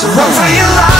So run for your life.